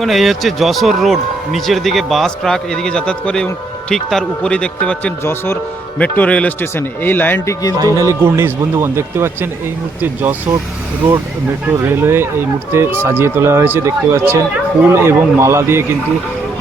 এখন এই হচ্ছে যশোর রোড। নিচের দিকে বাস, ট্রাক, এদিকে যাতায়াত করে এবং ঠিক তার উপরেই দেখতে পাচ্ছেন যশোর মেট্রো রেল স্টেশন। এই লাইনটি কিন্তু গুড নিউজ বন্ধুগণ, দেখতে পাচ্ছেন, এই মুহূর্তে যশোর রোড মেট্রো রেলওয়ে এই মুহূর্তে সাজিয়ে তোলা হয়েছে। দেখতে পাচ্ছেন, ফুল এবং মালা দিয়ে কিন্তু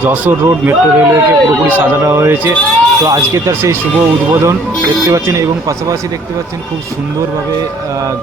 যশোর রোড মেট্রো রেলওয়েকে পুরোপুরি সাজানো হয়েছে। তো আজকে তার সেই শুভ উদ্বোধন দেখতে পাচ্ছেন এবং পাশাপাশি দেখতে পাচ্ছেন, খুব সুন্দরভাবে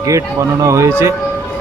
গেট বানানো হয়েছে।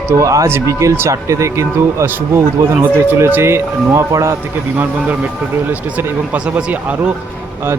তো আজ বিকেল চারটেতে কিন্তু শুভ উদ্বোধন হতে চলেছে নোয়াপাড়া থেকে বিমানবন্দর মেট্রো রেল স্টেশন এবং পাশাপাশি আরও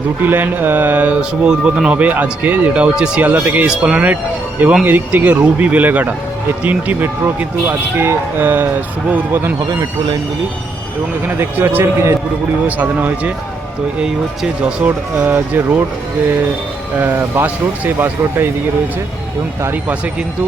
দুটি লাইন শুভ উদ্বোধন হবে আজকে যেটা হচ্ছে শিয়ালদা থেকে ইস্পালানেট এবং এদিক থেকে রুবি বেলেঘাটা। এই তিনটি মেট্রো কিন্তু আজকে শুভ উদ্বোধন হবে মেট্রো লাইনগুলি। এবং এখানে দেখতে পাচ্ছেন পুরোপুরিভাবে সাজানো হয়েছে। তো এই হচ্ছে যশোর যে রোড যে বাস রোড, সেই বাস রোডটা এদিকে রয়েছে এবং তারই পাশে কিন্তু,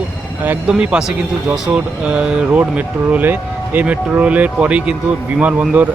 একদমই পাশে কিন্তু যশোর রোড মেট্রো রেলে। এই মেট্রো রেলের পরেই কিন্তু বিমানবন্দর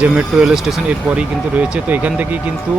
যে মেট্রো রেল স্টেশন, এর পরেই কিন্তু রয়েছে। তো এখান থেকেই কিন্তু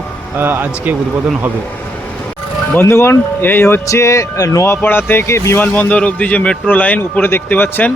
আজকে উদ্বোধন হবে। বন্ধুগণ, এই হচ্ছে নোয়াপাড়া থেকে বিমানবন্দর অবধি যে মেট্রো লাইন, উপরে দেখতে পাচ্ছেন,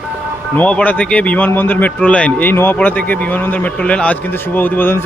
নোয়াপাড়া থেকে বিমানবন্দর মেট্রো লাইন। এই নোয়াপাড়া থেকে বিমানবন্দর মেট্রো লাইন আজ কিন্তু শুভ উদ্বোধন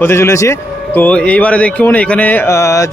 হতে চলেছে। তো এইবারে দেখুন, এখানে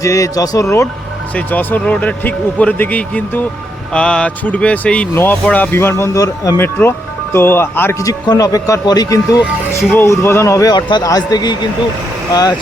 যে যশোর রোড, সেই যশোর রোডের ঠিক উপরের দিকেই কিন্তু ছুটবে সেই নোয়াপাড়া বিমানবন্দর মেট্রো। তো আর কিছুক্ষণ অপেক্ষার পরেই কিন্তু শুভ উদ্বোধন হবে। অর্থাৎ আজ থেকেই কিন্তু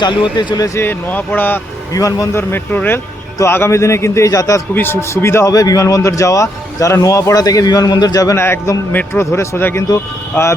চালু হতে চলেছে নোয়াপাড়া বিমানবন্দর মেট্রো রেল। তো আগামী দিনে কিন্তু এই যাতায়াত খুবই সুবিধা হবে বিমানবন্দর যাওয়া। যারা নোয়াপাড়া থেকে বিমানবন্দর যাবেন, একদম মেট্রো ধরে সোজা কিন্তু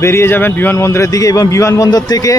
বেরিয়ে যাবেন বিমানবন্দরের দিকে এবং বিমানবন্দর থেকে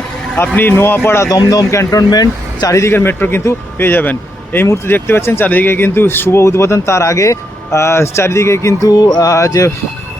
আপনি নোয়াপাড়া দমদম ক্যান্টনমেন্ট চারিদিকের মেট্রো কিন্তু পেয়ে যাবেন। এই মুহূর্তে দেখতে পাচ্ছেন চারিদিকে কিন্তু শুভ উদ্বোধন। তার আগে চারিদিকে কিন্তু যে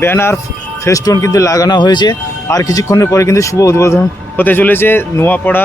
ব্যানার, ফেস্টুন কিন্তু লাগানো হয়েছে। আর কিছুক্ষণের পরে কিন্তু শুভ উদ্বোধন হতে চলেছে নোয়াপাড়া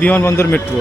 বিমানবন্দর মেট্রো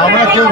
আমরা কেউ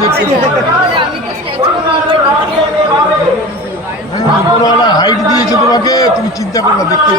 হ্যাঁ, উপরওয়ালা হাইট দিয়েছে তোমাকে তুমি চিন্তা করবে দেখতে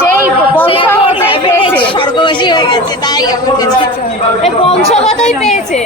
সেই পেয়েছে। স্বর্গবাসী হয়ে গেছে তাই বংশগতই পেয়েছে।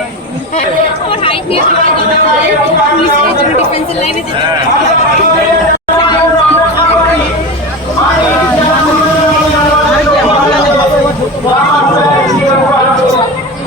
ওর হাইট নিয়ে সবাই কথা বলে পুলিশের জন্য ডিফেন্সের লাইনে যেতে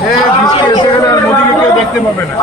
এ, বৃষ্টি এসে গেলে আর মোদিকে কেউ দেখতে পাবে না।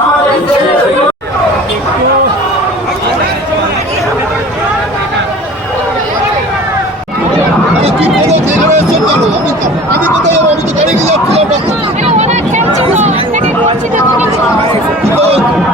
কি করে এখানে এসেছেন কেন? আমি আমি কোথায় যাব? আমি তো গাড়ি যাচ্ছিলাম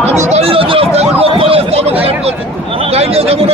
আমি দাঁড়িয়ে রয়েছি, রাস্তায় লোক চলে এসছে আমাকে গাড়ি নিয়ে যাব না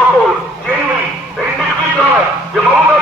সকল যিনি এই নিশ্চিত নয় যে মমতা